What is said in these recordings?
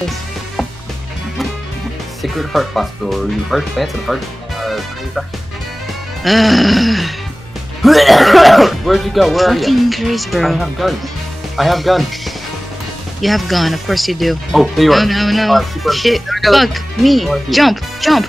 this. Sacred Heart Hospital, review heart plants and heart uh, manufacturing. Where'd you go? Where are you? fucking Christ, I have guns. I have guns. You have gun, of course you do. Oh, there you No, are. no, no. Uh, Shit. There we go. Fuck me. Oh, Jump, jump.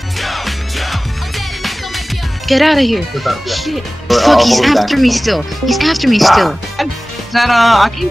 Get out of here. Good yeah. Shit. Or, uh, Fuck, I'll he's after back. me still. He's after me still. Is that uh Aki?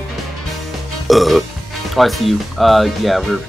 Oh, I see you. Uh, yeah, we're.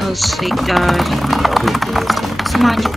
Oh, sweet God. Come on, you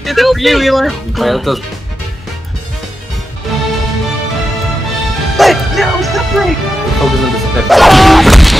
Did it for you, Eli. Alright, let those. No, separate. Focus on this.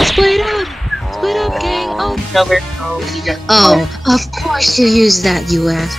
Split up. Split up, gang. Oh. No, where? Oh, you. Oh, of course you use that, you ass.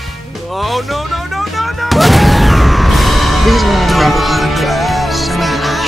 Oh no no no no no! This is why I'm never so much.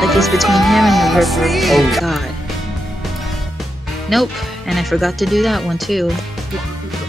Like it's between him and the Ripper. Oh God. Nope. And I forgot to do that one too.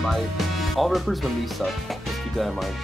My, all rippers when we suck. Just keep that in mind.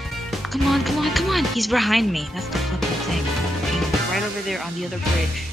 Come on, come on, come on. He's behind me. That's the fucking thing. Fucking Right over there on the other bridge.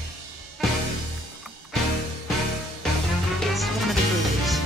It's one of the bridges.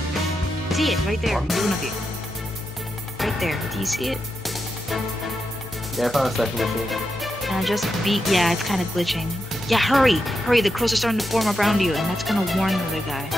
See it right there in front of you. Right there. Do you see it? Yeah, I found a second machine. And I just beat. Yeah, it's kind of glitching. Yeah, hurry, hurry. The crows are starting to form around you, and that's gonna warn the other guy.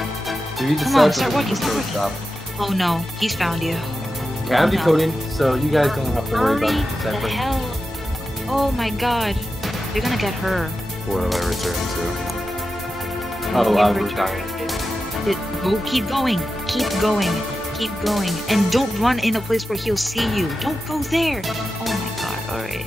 If you Come on, start to working, start working. stop. Oh no, he's found you. Okay, I'm oh, No. decoding, so you guys don't have to worry Hurry about the deciphering. hell! Oh my god, you're gonna get her. What do I return to? Oh, You wow, return- we're dying. It- Go, keep going, keep going, keep going, and don't run in a place where he'll see you. Don't go there. Oh my god! All right.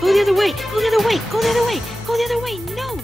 Go the other way. Go the other way. Go the other way. Go the other way. No.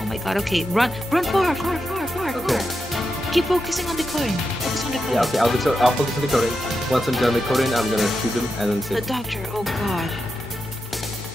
Oh my god. Okay, run, run far, far, far, far, far. Okay. far. Keep focusing on decoding. Focus on decoding. Yeah, okay, I'll, deco- I'll focus on decoding. Once I'm done decoding, I'm gonna shoot him and then The save him. doctor. Oh god.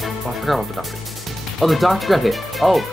Oh, I forgot about the doctor. Oh, the doctor got hit. Oh,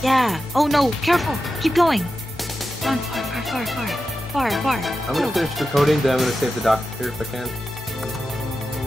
Yeah. Oh no. Careful. Keep going. Run far, far, far, far, far, far. I'm gonna Go. finish decoding, then I'm gonna save the doctor if I can.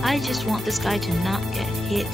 I just want this guy to not get hit.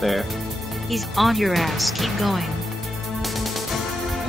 There. He's on your ass. Keep going.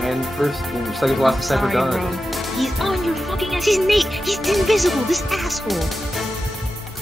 And first, second to last time we're done. bro. He's on your fucking ass. He's Nate. He's invisible. This asshole.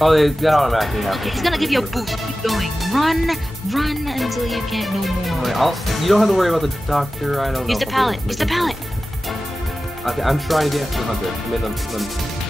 Oh, they, that automatically happens. Okay, he's gonna give you a boost. Keep going. Run, run until you can't no more. Wait, I'll, you don't have to worry about the doctor, I don't know. Use the pallet. Use the pallet. Okay, I'm trying to get to the hunter. I mean, the, the,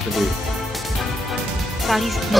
the dude. God, he's no.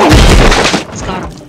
He's got him.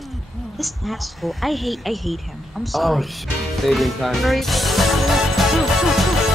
This asshole. I hate. I hate him. I'm sorry. Oh, sorry. sh- saving time. Where is?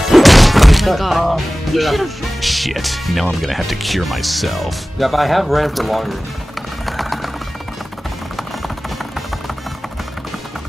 Oh my god. Oh, You yeah. should have. Shit, now I'm gonna have to cure myself. Yeah, but I have ran for longer.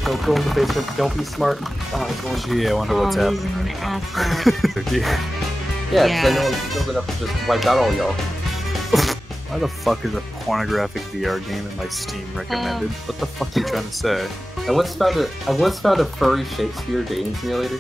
Don't go in the basement. Don't be smart. Oh, it's going Gee, I wonder Oh, what's he's happening. an asshole. Yeah. Yeah, Yeah. I know it's building up to just wipe out all y'all. Why the fuck is a pornographic VR game in my Steam recommended? Oh. what the fuck are you trying to say? I once found a I once found a furry Shakespeare dating simulator.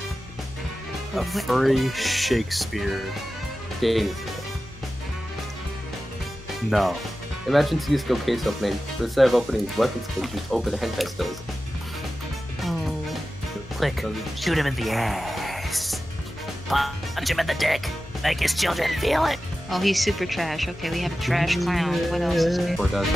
A furry Shakespeare. Dating simulator. No. Imagine CSGO case opening, but instead of opening weapons case, you just open hentai stills. Oh. Click. Shoot him in the ass. Punch him in the dick. Make his children feel it. Oh, he's super trash. Okay, we have a trash clown. What else is there? Or does. He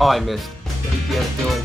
Oh, I missed. What is he doing?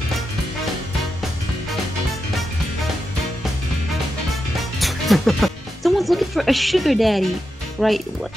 Someone's looking for a sugar daddy. Right, what?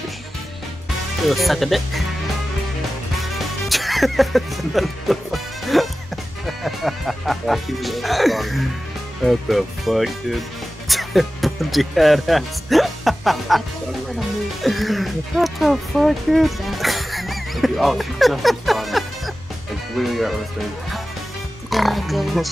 You'll suck a dick. Yeah, he was in the wrong. What the fuck, dude? Bundy head ass. what the fuck, dude? oh, she just his body. Like, literally I on his. Then I go to...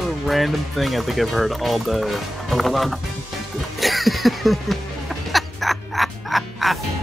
A random thing I think I've heard all day. Oh, hold on.